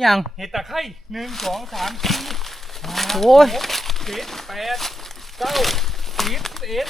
ยังเห็ดตะไคร้หนึ่งสองสามสี่ห้าโอ้ย หกเจ็ดแปดเก้าสิบสิบเอ็ด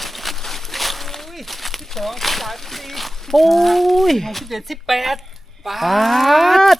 อุ้ยสิบสองสิบสามสิบสี่โอ้ยหกสิบเจ็ดสิบแปดปาปาดด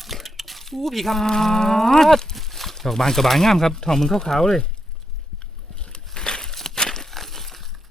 อู้พี่ครับปาดดอกบานกระบานงามครับทองมันขาวๆเลย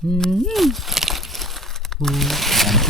อืม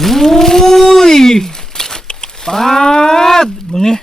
อุ้ยปาดมึงนี่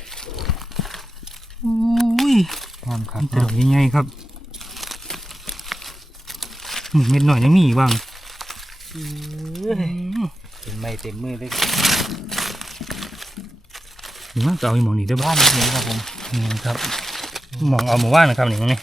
อุ้ยงามครับมันจะดอกใหญ่ๆครับอืมเม็ดหน่อยยังมีอีกบ้างเต็มไม่เต็มมือเลยหรือว่าจะเอาอีหมองนี่ได้บ้างบ้านนี้ครับผมนี่ครับหมองเอาหมู่บ้านนะครับนี่มึงนี่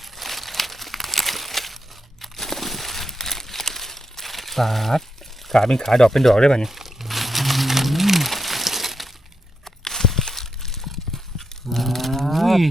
ปาดขาเป็นขาดอกเป็นดอกได้ป่ะเนี่ย อุ้ย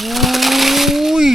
อุ้ย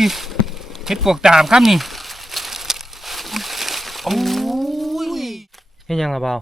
เห็ดปวกตามครับนี่โอ้ยเห็นยังละเบา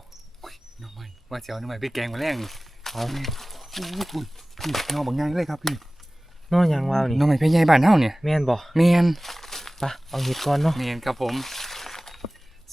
น้องใหม่ว่าจะเอาน้องใหม่ไปแกงมาแรงนี่เอาอุ้ยอุ้ยพี่น้องบอกง่ายเลยครับพี่น้อยยังวาวนี่น้องใหม่พี่ใหญ่บ้านเฮาเนี่ยแม่นบ่เมนไปะเอาเห็ดก่อนเนาะเมนครับผม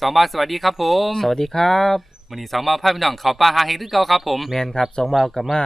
สองบาทสวัสดีครับผม สวัสดีครับ วันนี้สองบาทพาพี่น้องเขาป่าหาเห็ดด้วยเก่าครับผมแม่นครับสองเบากับมา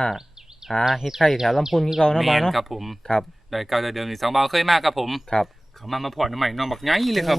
หาเห็ดไข่แถวลำพูนคือเก่าเนาะเมเบานเนาะครับผมครับโดยเก่าโดยเดิมนี่สองบาทเคยมากครับผมครับเขามามาพอดน้องใหม่น้องบอกง่ายเลยครับ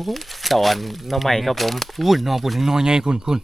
สอนหน้องใหม่ครับผมพูนนอปุ่นทั้งนอใหญ่พุ่นพุ่น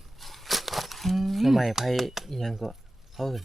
หน้องใหม่ไผอิหยังก็เขาเอิ้น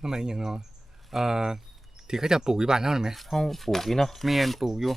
ทำไมอย่างนอเอ่อที่เขาจะปลูกอยู่บ้านเท่านั้นไหมเฮาปลูกอยู่เนาะเมนปลูกอยู่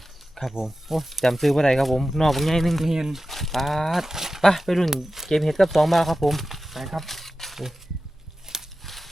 ครับผมโอ้จำซื้อบ่ได้ครับผมนอกบางใหญ่หนึงเมนปาดไปไปรุ่นเกมเห็ดกับสองบาทครับผมไปครับ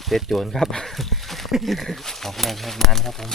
เป็ดโจรครับออกแรงแรงนั้นครับผม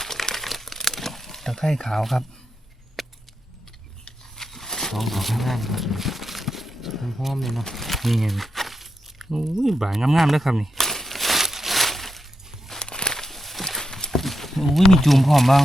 ตะไคร้ขาวครับสองดอกงามๆครับมันหอมเลยเนาะเมนอุ้ยบานงามๆเลยครับนี่อุ้ยมีจูมพร้อมบ้าง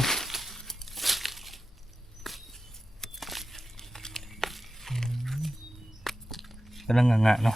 ำลังงะๆเนาะ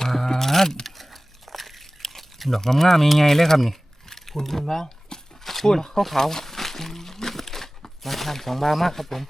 ปาดดอกงามๆใหญ่ๆเลยครับนี่พุ่นพุ่นบ้าพุ่นขาวขาวๆมาทำสองบาทมากครับผม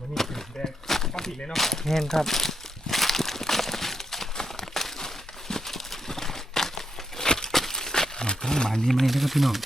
วันนี้สีแดงข้าวสีเลยเนาะแน่นครับข้างบานนี้มาเลยนะครับพี่น้อง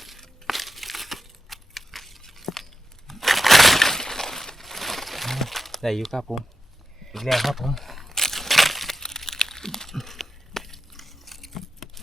ได้อยู่ครับผม อีกแล้วครับผม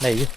ได้อยู่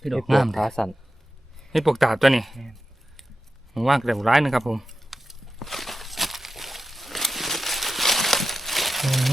พี่ดอกไปวงามขาสั่นให้ปลวกตาบตัวนี้แม่นผมว่างแต่ร้ายนะครับผม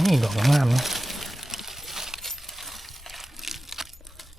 นี่ดอกงามนะ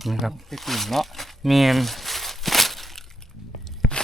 นี่ครับไปกินเนาะเมน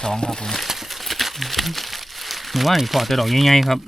สองครับผม ผมว่านี่พอแต่ดอกใหญ่ๆครับ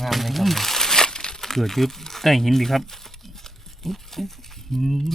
งามเลยครับผมเกิดยึบใต้หินดีครับอืม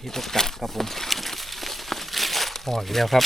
ที่ตกกัดครับผมพออีกแล้วครับ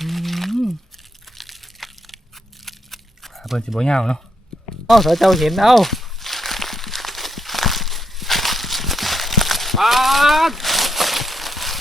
อืมหาเปิดสิบ่ยาวเนาะเอ้าสาวเจ้าเห็นเอ้า ปาด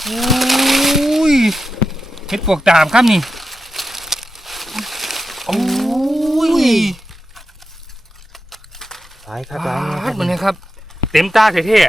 อุ้ยเห็ดปวกตามครับนี่โอ้ยหลายครับปาหลายเนี่ยครัดบมันเนี่ยครับ เต็มตาเท่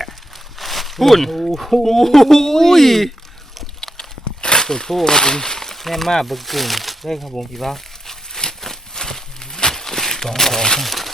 ๆพุ่นโอ้โหโอ้ยสุดคู่ครับผมแน่นมากเบึกกึ่งได้ครับผมพี่บ้าสองดอก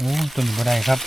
โอ้ตัวนี้บ่ได้ครับ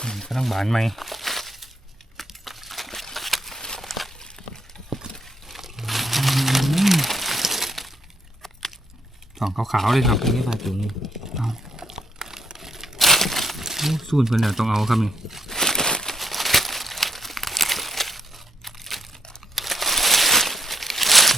อืมก็ต้องบานไหมสองขาวๆเลยครับนี่มาจุ่มนี่โอ้สูนเพิ่นแล้วต้องเอาครับนี่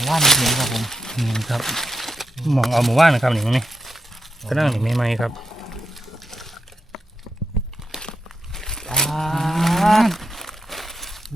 ว่านนี่ครับผมนี่ครับหมองเอาหมู่บ้านนะครับนี่ตรงนี้ กระด้างใหม่ๆครับ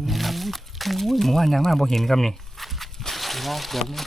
นี่ครับโอ้ยหมูอัานยางมากบ่เห็นครับนี่เดี๋ยวนี้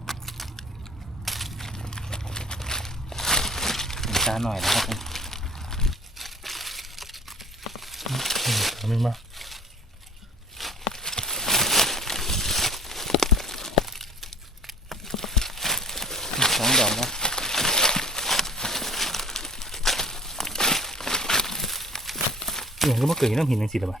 อย่างก็มาเกิดน้ำหินจังสิละบ่ะ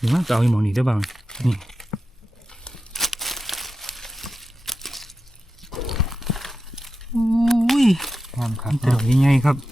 นี่มากเอาอีหมองนี่ได้บ้างนี่อุ้ยงามครับเดี๋ยวยังไงครับนี่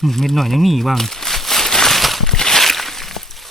เม็ดหน่อยยังมีอีกบ้าง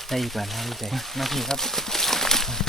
ได้อีกแล้วนะพี่ใจมาพี่ครับ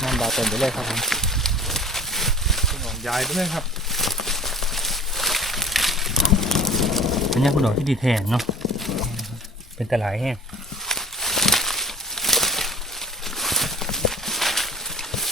น้ำบาเต็มไปเลยครับผมหอมยายไปเลยครับเป็นยาคุณดอกที่ดีแทนเนาะเป็นตะหลายแห้ง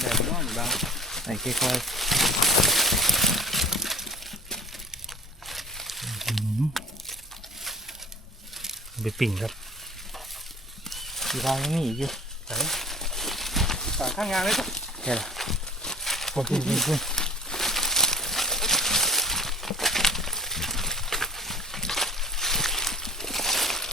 แดดร้อนอยู่บ้างใส่ค่อยอืม ไปปิ่งครับๆที่บ้านยังมีอีกอยู่ฝาข้างงานเลยครับโอ้โห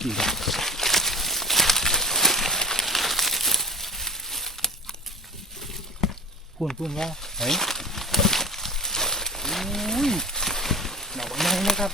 กี่ดอกพุ่นพุ่นว่าเฮ้ย อุ้ยดอกบางไงนะครับ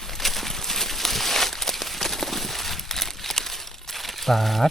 ปาด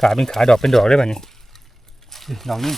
ขาเป็นขาดอกเป็นดอกได้ป่ะเนี่ยดอกนี่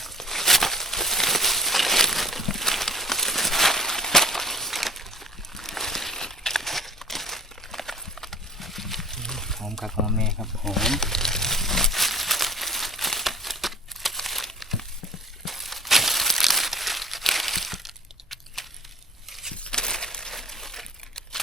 หอมครับหอมแม่ครับ หอม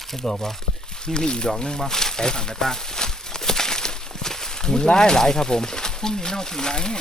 จะดอกป่ะนี่มีอีกดอกนึงป่ะใส่ฝั่งกระตาหินหลายหลายครับผมพุ่มนี้เน่าถึงไรนี่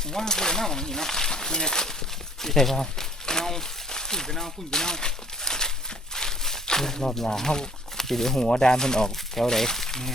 ผมว่าคือหน้าของนี่เนาะนี่ไงใช่ป่ะเน่าขุ่นไปเน่าขุ่นไปเน่ารอบหน้าเขาสิเดี๋ยวหัวดานเพิ่นออกแถวไหนนี่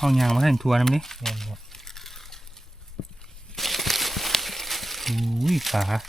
ห้องยางมาถึงทัวร์น้ำนี่แม่นครับอุ้ยปลา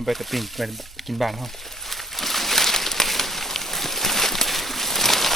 เอาไปตะปิ่งไปกินบ้านเขา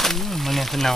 อืมมันเนี่ยคือเนา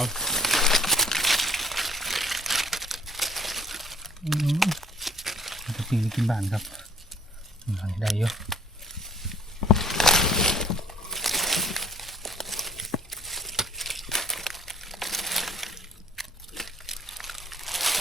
อืมเอาตะปิ่งไปกินบ้านครับอืมอันนี้ได้เยอะ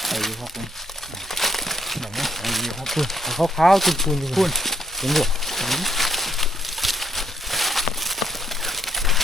ใส่อยู่ครับผมแบบนี้อันนี้ครับพุ่นเอาขาวๆพุ่นๆอยู่พุ่นเห็นอยู่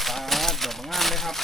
ปลาดอกมะงามเลยครับ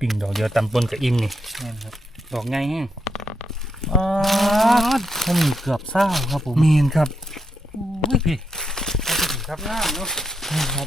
ปิ่งดอกเดียวตำปนกับอิ่มนี่แม่นครับ ดอกไงแห้งอ๋อถ้ามีเกือบเศร้าครับผมเมนครับอุ้ยพี่เอาไปถึงครับงามเนาะนี่ครับ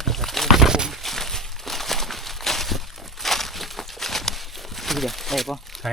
นี่เดี๋ยวได้ป่ะไข่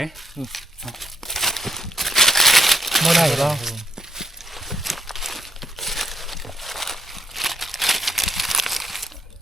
ไม่ได้ป่ะ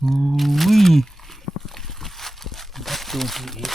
อุ้ยจูงทีอีก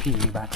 พี่อีกบ้าน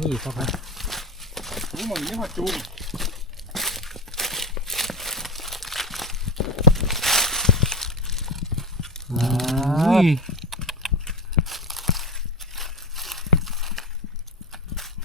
นี่ครับผมอุ้ยหมอนนี่หัวจูง ครับ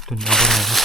ตุนเอาไปเลยครับ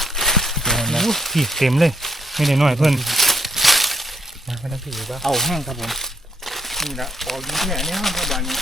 เดี๋ยวนะ โอ้พี่ เต็มเลยไม่ได้น้อยเพิ่นมาไม่ต้องพี่อีกปะเอาแห้งครับผมนี่ละออกยิงแค่นี้ห้องพยาบาลนี่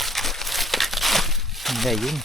ได้อยุ่ง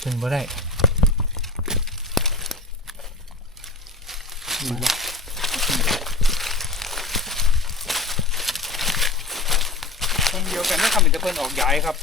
เป็นบ่ได้คนเดียวกันนะคำเป็นจะเพิ่นออกย้ายครับ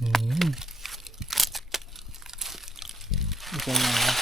อืม เป็นไงวะ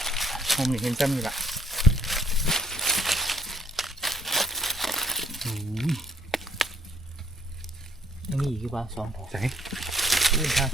ผมเห็นซ้ำนี่ละอืมยังมีอีกอยู่ป่ะสองดอกใส่ขึ้นครับ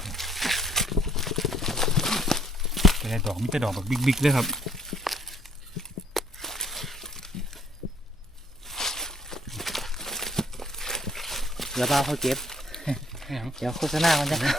แต่ละดอกมีแต่ดอกแบบบิ๊กๆเลยครับเดี๋ยวป้าเขาเก็บอย่างเดี๋ยวโฆษณามันจะเข้า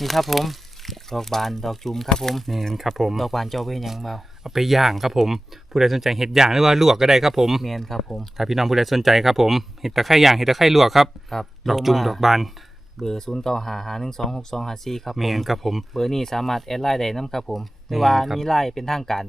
นี่ครับผม ดอกบานดอกจุ่มครับผมนี่ครับผมดอกบานเจ้าเป็นหยังเบาเอาไปย่างครับผม ผู้ใดสนใจเห็ดย่างหรือว่าลวกก็ได้ครับผมเมียนครับผมถ้าพี่น้องผู้ใดสนใจครับผมเห็ดตะไคร่ย่างเห็ดตะไคร่ลวกครับครับดอกจุ่มโทรดอกบานเบอร์ศูนย์เก้าหาหาหนึ่งสองหกสองหาสี่ครับเมผมนครับผมเบอร์นี้สามารถแอดไลน์ได้น้ำครับผมหรือแม่นว่าครับมีไลน์เป็นทางการ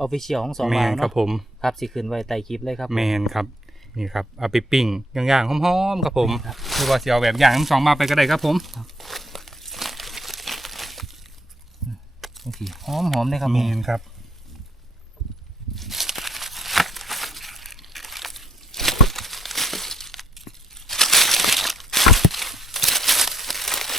ออฟฟิเชียลของสองเมบานงครับเนาะผมครับสิขึ้นไว้ใต้คลิปเลยครับผมเมนครับนี่ครับเอาไปปิ้งย่างๆหอมๆครับผมครับหรือว่าเสียวแบบย่างทั้งสองมาไปก็ได้ครับผม บางทีหอมหอมเลยครับเมผมนครับ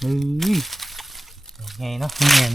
เฮ้ยไงเนาะแมน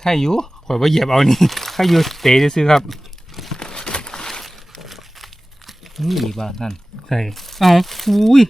ใครอยู่ข่อยว่าเหยียบเอานี่ใครอยู่เตะซื้อๆครับนี่อีกบ้านั่นใส่เอาอุ้ย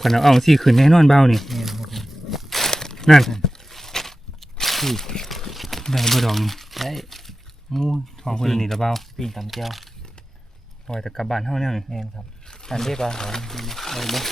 ขวัญเอาเอาสี่ขืนแน่นอนเบานี่เมีย นครับผมนั่นนี่ได้บ่ดองนี่ได้โอ้ยทองคนละนี่ละเบาปิ้งตำเจียวปล่อยแต่กลับบ้านเท่านี้นี่เมียนครับอันนี้ปลาหอมเอาเลย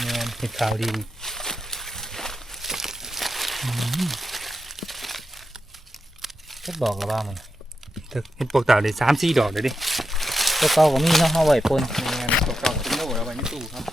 เมียนเห็ดขาวดีนี่เก็บดอกละบ้ามันเถอะเห็ดปลวกเต่าเลยสามสี่ดอกเลยดิตัวเก่าก็มีเนาะเอาไว้ปนงานปลวกเต่าเป็นโลแล้วไว้ในตู้ครับ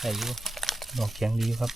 ใส่อยู่ ดอกเขียงดีครับ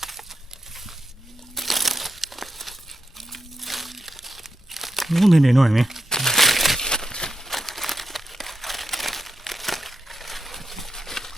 นี่เดินหน่อยๆไหม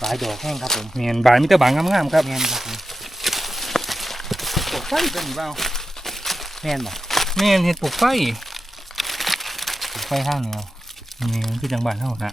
หลายดอกแห้งครับผมเมียนบานมิตรบานงามๆครับแม่นครับผมปลวกไฟเป็นเบาแม่นบ่เมียนเห็ดปลวกไฟไฟข้างเหนียวนี่มันคือจังบานเท่านะ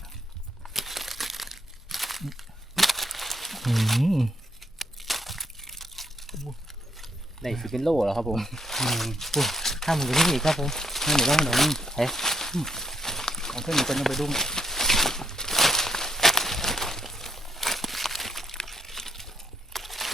อืม ได้สิเป็นโลแล้วครับผมอืมข้ามมือนี่อีกครับผมนี่เดี๋ยวต้องเดี๋ยวนี้เฮ้ยเอาเครื่องนี้เป็นยังไปดุ้ม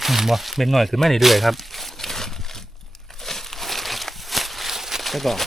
อืมบ่เป็นหน่อยขึ้นมาเรื่อยๆครับก็ดอก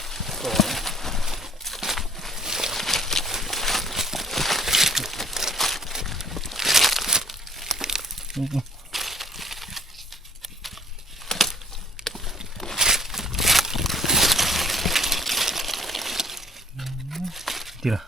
ดีละ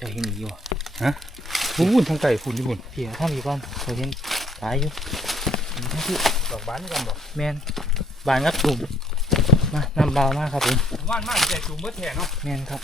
จะเห็นอีก อยู่ฝุ่นทางไก่ฝุ่นญี่ปุ่นเพียข้ามอีกก่อนเราเห็นตายอยู่มีทั้งที่ดอกบานนี่กันบอกแมนบานครับกลุ่มมานำเบามากครับผมว่านมากแต่จูงเมื่อแทนเนาะแมนครับ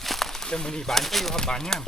แต่มือนี่บานก็อยู่ครับบานงาม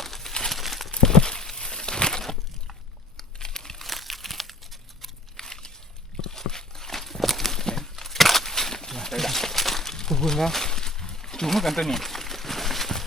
ไปดักขอบคุณครับจูงเมื่อกันตัวนี้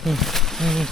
นี่นี่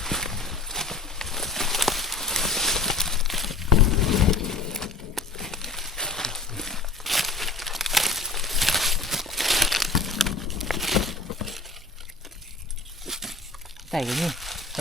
ไก่กันนี่ไป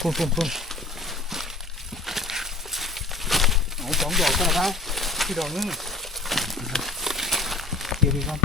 พุ่งพุ่งพุ่งเอาสองดอกก็แล้วที่ดอกนึงเดี๋ยวดีก่อน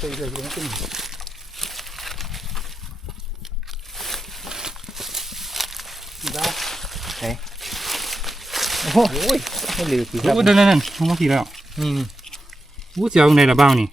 ไปเลยอยู่นะตึ้งได้ โอ้โหไม่ลืมสิครับโอ้เดินนั่นนั่นมองทีแล้วนี่นี่อู้เจียวในระบ้างนี่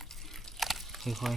ค่อย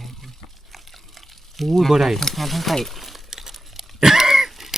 อู้บ่ได้ๆงานทั้งไก่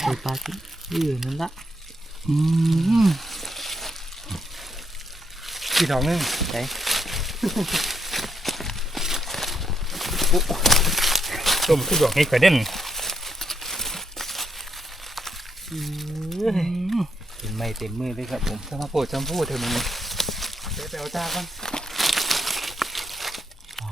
ไปปลาสิเออนั่นละอืมกี่ดอกนึงไหนต้มคือดอกนี้กระเด็น เต็มไม่เต็มมือเลยครับผมจะมาโปรดจำพูดเถอะมึงเดี๋ยวไปเอาจ้ากัน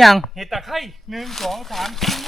ยังเห็ดตะไคร้หนึ่งสองสามสี่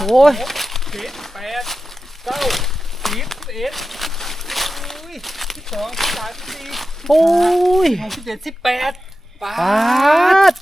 โอ้ยหกเจ็ดแปดเก้าสิบสิบเอ็ดอุ้ยสิบสองสิบสามสิบสี่โอ้ยสิบเจ็ดสิบแปดปาปาดด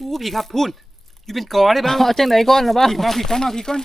อู้ผีครับพูนอยู่เป็นกอได้บ้างเอาจังไหนก่อนล่ะบ้าผีมาผีก้อนมาผีก้อน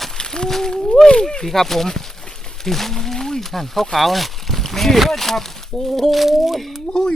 พี่ครับผมพี่ นั่นขาวๆนะแม่เลิศครับโอ้ยอุ้ย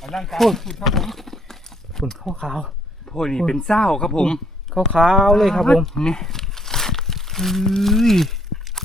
กำลังการพูดพูดครับผมฝุ่นขาวโพนี่เป็นเศร้าครับผมๆขาวๆเลยครับผมนี่อุ้ย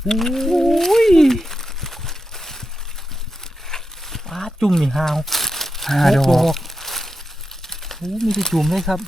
อุ้ยปาดจุ่มนี่ฮาวห้าดอกโอ้มีที่จุ่มเลยครับ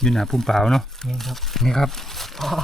อยู่หนาปุ่มเปล่าเนาะนี่ครับนี่ครับปา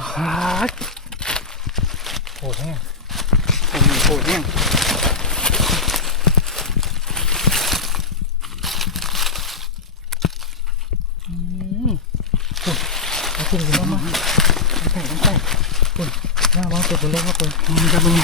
ดโห ดแน่ผมมีโคตรเนี่ยอืมฝุ่นเอาฝุ่นกันมาใส่ใส่ฝุ่นหน้าวางเสร็จหมดเลยครับผมนี่ครับมึง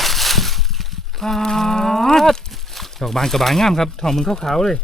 ปาดดอกบานกับบานงามครับทองมึงขาวๆเลย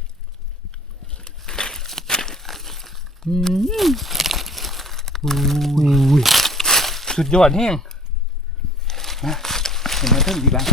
อืมอุ้ยสุดยอดแห้งนะเห็นไหมเพิ่มดีบ้าง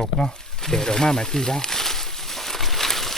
ตกเนาะเดี๋ยวเรามาหมายที่บ้าง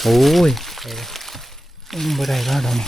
โอ้ยอืมบ่ได้แล้วดอกนี้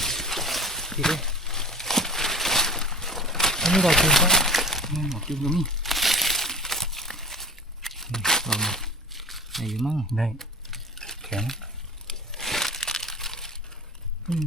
ดีเลยอันนี้ดอกจุ่มครับอืมหมอกจิ้มก็มีลองไหนอยู่มั่งได้แข็งอืม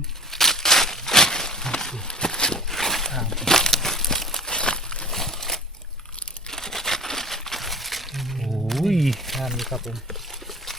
ทางามดีครับผม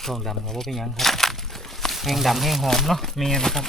ทองดำครับว่าเป็นยังครับ แห้งดำแห้งหอมเนาะเมียนะครับ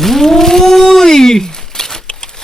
อุ้ย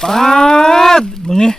ปาดมึงนี่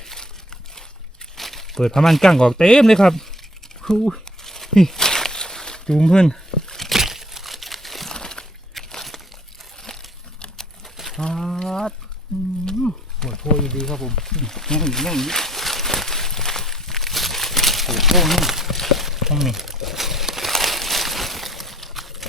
เปิดพมันกั้งออกเต็มเลยครับอู้ยนี่จูงเพื่อน ปาด อื โหดโพยดีครับผมนี่นี่นี่นี่โอ้โหนี่ห้องนี่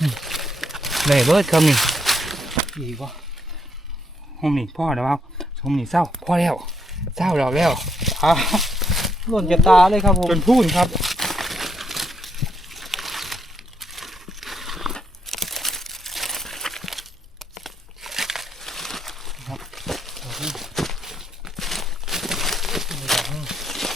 อืมได้เบิร์ดครับนี่อีกวะห้องนี่พ่อแล้วเอาชมนี่เศร้าพ่อแล้วเศร้าเราแล้วอะหล่นกับตาเลยครับผมจนพูนครับ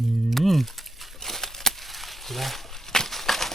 อืม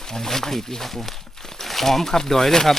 อันนี้ ติดอีกครับผมหอมครับดอยเลยครับ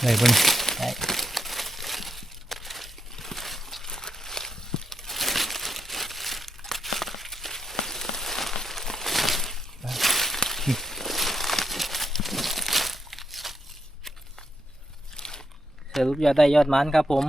ไหนบนได้สรุปยอดได้ยอดมันครับผม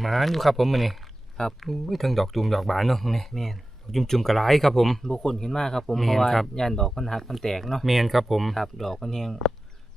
หมาอยู่ครับผมมันนี่ครับอุ้ยทั้งดอกจุ่มดอกบานเนาะนี่แม่นดอก จุ่มจุ่มกระไรครับผม บุคคลขึ้นมาครับผมแม่นเพราะว่าครับ ย่านดอกมันหักมันแตกเนาะเมนครับผมครับ ดอกมันแห้ง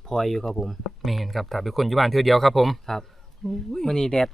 พลอยอยู่ครับผมเมนครับถ้าเป็นคนอยู่บ้านเทื่อเดียวครับผมครับอุ้ยวันนี้แดด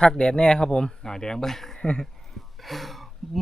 คักแดดแน่ครับผมหน้าแดงเบ้ง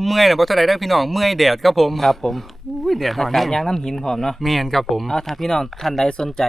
เมื่อยนะบ่เท่าไรได้อพี่น้องเมื่อยแดดครับผมครับผมอุ้ยแดดหอาอนกาศแน่ยางน้ำหินพร้อมเนาะเมนครับผม เอาถ้าพี่น้องท่านใดสนใจ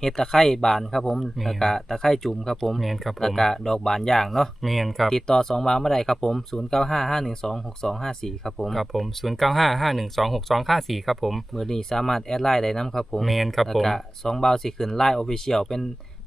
เห็ดตะไคร่บานครับผมแม่น แล้วก็ตะไคร่จุ่มครับผมเมนครับผแล้วมก็ดอกบานย่างเนาะเมนครับติดต่อสองบางมาได้ครับผม 0 9 5 5 1 2 6 2 5 4 ครับผมครับผม0 9 5 5 1 2 6 2 5 4ครับผมมือนี้สามารถแอดไลน์ได้นํครับผมเมนครับแล้วผมก็สองบาวสิขึ้นไลน์ออฟฟิเชียลเป็น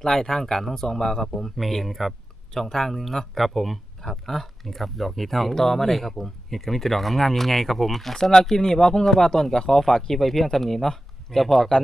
ไล่ทางการทั้งสองบาวครับผมเมอีกนครับช่องทางหนึงเนาะครับผมครับอะนี่ครับดอกเห็ดเท่าติดต่อมาได้ครับผมเห็ดก็มีแต่ดอกงามๆใหญ่ๆครับผม อะสำหรับคลิปนี้บ่าวพุ่งกับบ่าวต้นก็ขอฝากคลิปไว้เพียงเท่านี้เนาะ จะพอกัน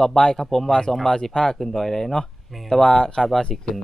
รอบบ่ายครับผมว่าสองบาทสิบห้าขึ้นดอยเลยเนาะแม่นแต่ว่าคาดว่าสิขึ้น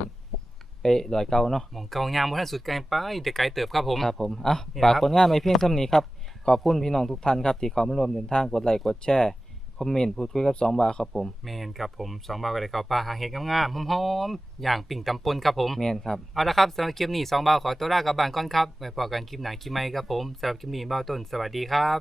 ไปดอยเก่าเนาะหมองเก่างามบนท่านสุดไกลไปแต่ไกลเติบครับผม ครับผมอะนี่ฝากครับผลงานไว้เพียงเท่านี้ครับขอบคุณพี่น้องทุกท่านครับที่เข้ามาร่วมเดินทางกดไลค์กดแชร์คอมเมนต์พูดคุยกับสองบาทครับผมแมนครับผมสองบาวก็ได้เข้าป่าหาเห็ดงามๆหอมๆอย่างปิ่งตำปนครับผม แม่นครับ เอาละครับสำหรับคลิปนี้สองบาวขอตัวลากลับบ้านก่อนครับไว้พอกันคลิปไหนคลิปใหม่ครับผมสำหรับคลิปนี้บาวต้นสวัสดีครับ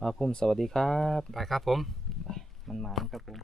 มาพุ่มสวัสดีครับ ไปครับผม มันมาครับผม